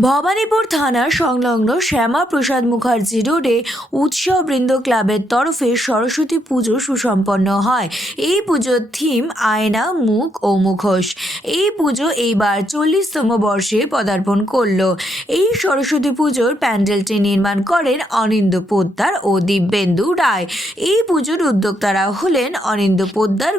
ভবানীপুর থানার সংলগ্ন শ্যামা প্রসাদ মুখার্জি রোডে উৎসব বৃন্দ ক্লাবের তরফে সরস্বতী পুজো সুসম্পন্ন হয়। এই পুজোর থিম আয়না, মুখ ও মুখোশ। এই পুজো এইবার চল্লিশতম বর্ষে পদার্পণ করল। এই সরস্বতী পুজোর প্যান্ডেলটি নির্মাণ করেন অনিন্দ পোদ্দার ও দিব্যেন্দু রায়। এই পুজোর উদ্যোক্তারা হলেন অনিন্দ পোদ্দার,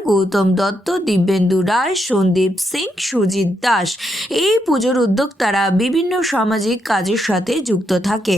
গৌতম দত্ত, দিব্যেন্দু রায়, সন্দীপ সিং, সুজিত দাস। এই পুজোর উদ্যোক্তারা বিভিন্ন সামাজিক কাজের সাথে যুক্ত থাকে।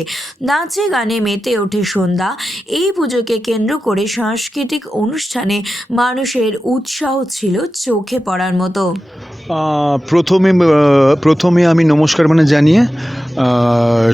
নাচে গানে মেতে ওঠে সন্ধ্যা। এই পুজোকে কেন্দ্র করে সাংস্কৃতিক অনুষ্ঠানে মানুষের উৎসাহ ছিল চোখে পড়ার মতো। প্রথমে প্রথমে আমি নমস্কার মানে জানিয়ে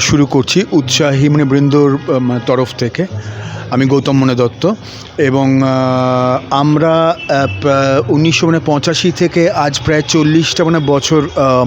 শুরু করছি উৎসাহী মানে বৃন্দর মানে তরফ থেকে। আমি গৌতম মনে দত্ত। এবং আমরা উনিশশো মানে পঁচাশি থেকে আজ প্রায় চল্লিশটা মানে বছর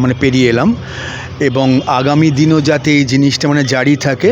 মানে পেরিয়ে এলাম। এবং আগামী দিনও যাতে এই জিনিসটা মানে জারি থাকে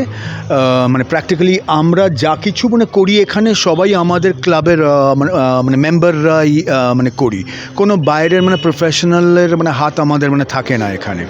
মানে প্র্যাকটিক্যালি আমরা যা কিছু মানে করি এখানে সবাই আমাদের ক্লাবের মানে মানে মেম্বাররাই মানে করি। কোনো বাইরের মানে প্রফেশনালের মানে হাত আমাদের মানে থাকে না এখানে।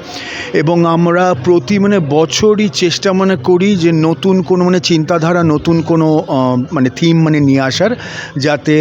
এবং আমরা প্রতি মানে বছরই চেষ্টা মানে করি যে নতুন কোনো মানে চিন্তাধারা, নতুন কোনো মানে থিম মানে নিয়ে আসার যাতে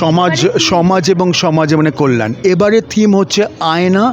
সমাজ সমাজ এবং সমাজে মানে কল্যাণ। এবারে থিম হচ্ছে আয়না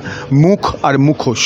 মুখ আর মুখোশ।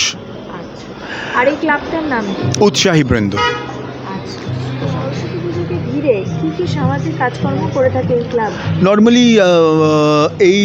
আর এই ক্লাবটার নাম উৎসাহী বৃন্দ। আচ্ছা ঘিরে কি কি সামাজিক কাজকর্ম করে থাকে এই ক্লাব? নর্মালি এই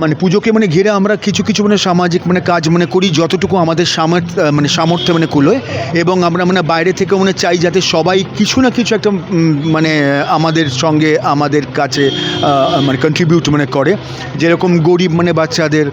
মানে পুজোকে মানে ঘিরে আমরা কিছু কিছু মানে সামাজিক মানে কাজ মানে করি যতটুকু আমাদের সামর্থ্য মানে সামর্থ্য মানে কুলোয় এবং আমরা মানে বাইরে থেকে মানে চাই যাতে সবাই কিছু না কিছু একটা মানে আমাদের সঙ্গে আমাদের কাছে মানে কন্ট্রিবিউট মানে করে। যেরকম গরিব মানে বাচ্চাদের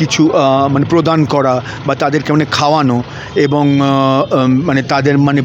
কিছু মানে প্রদান করা বা তাদেরকে মানে খাওয়ানো এবং মানে তাদের মানে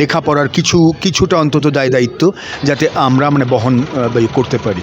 লেখাপড়ার কিছু, কিছুটা অন্তত দায় দায়িত্ব যাতে আমরা মানে বহন ইয়ে করতে পারি।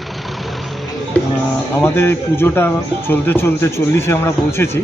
আমাদের পুজোটা চলতে চলতে চল্লিশে আমরা পৌঁছেছি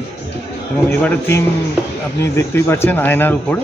এবং এবারে থিম আপনি দেখতেই পাচ্ছেন আয়নার উপরে।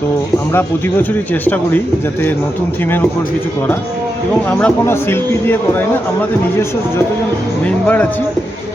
তো আমরা প্রতি বছরই চেষ্টা করি যাতে নতুন থিমের উপর কিছু করা এবং আমরা কোনো শিল্পী দিয়ে করাই না, আমাদের নিজস্ব যতজন মেম্বার আছি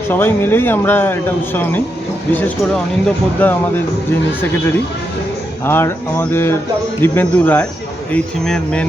সবাই মিলেই আমরা এটা উৎসাহ নিই। বিশেষ করে অনিন্দ পোদ্দার আমাদের যিনি সেক্রেটারি আর আমাদের দিব্যেন্দু রায়, এই থিমের মেন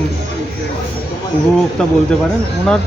উপভোক্তা বলতে পারেন। ওনার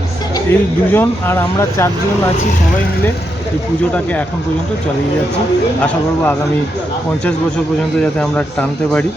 এই দুজন আর আমরা চারজন আছি, সবাই মিলে এই পুজোটাকে এখন পর্যন্ত চালিয়ে যাচ্ছি। আশা করব আগামী পঞ্চাশ বছর পর্যন্ত যাতে আমরা টানতে পারি।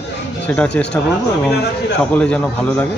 সেটা চেষ্টা করব এবং সকলে যেন ভালো লাগে।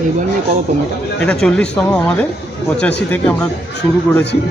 এটা? চল্লিশতম আমাদের। পঁচাশি থেকে আমরা শুরু করেছি।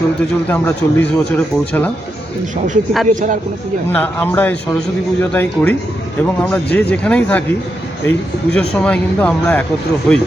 চলতে চলতে আমরা চল্লিশ বছরে পৌঁছালাম। সরস্বতী পুজো ছাড়া আর কোনো পুজো না আমরা এই সরস্বতী পুজোটাই করি এবং আমরা যে যেখানেই থাকি এই পুজোর সময় কিন্তু আমরা একত্র হই।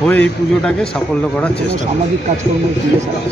হয়ে এই পুজোটাকে সাফল্য করার চেষ্টা সামাজিক কাজকর্ম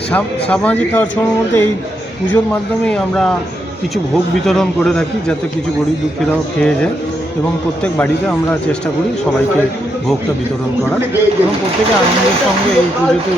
সাম- সামাজিক কাজকর্ম বলতে এই পুজোর মাধ্যমেই আমরা কিছু ভোগ বিতরণ করে থাকি যাতে কিছু গরিব দুঃখীরাও খেয়ে যায়। এবং প্রত্যেক বাড়িতে আমরা চেষ্টা করি সবাইকে ভোগটা বিতরণ করার। এবং প্রত্যেকে আনন্দের সঙ্গে এই পুজোতে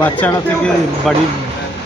বাচ্চারা থেকে বাড়ির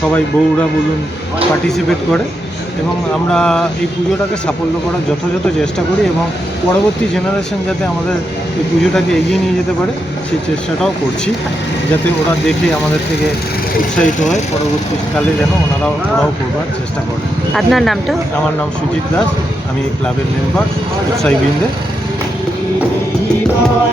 সবাই বউরা বলুন পার্টিসিপেট করে। এবং আমরা এই পুজোটাকে সাফল্য করার যথাযথ চেষ্টা করি এবং পরবর্তী জেনারেশন যাতে আমাদের এই পুজোটাকে এগিয়ে নিয়ে যেতে পারে সেই চেষ্টাটাও করছি যাতে ওরা দেখে আমাদের থেকে উৎসাহিত হয়। পরবর্তীকালে যেন ওনারাও ওরাও করবার চেষ্টা করে আপনার নামটা? আমার নাম সুজিত দাস আমি এই ক্লাবের মেম্বার উৎসাহী বৃন্দে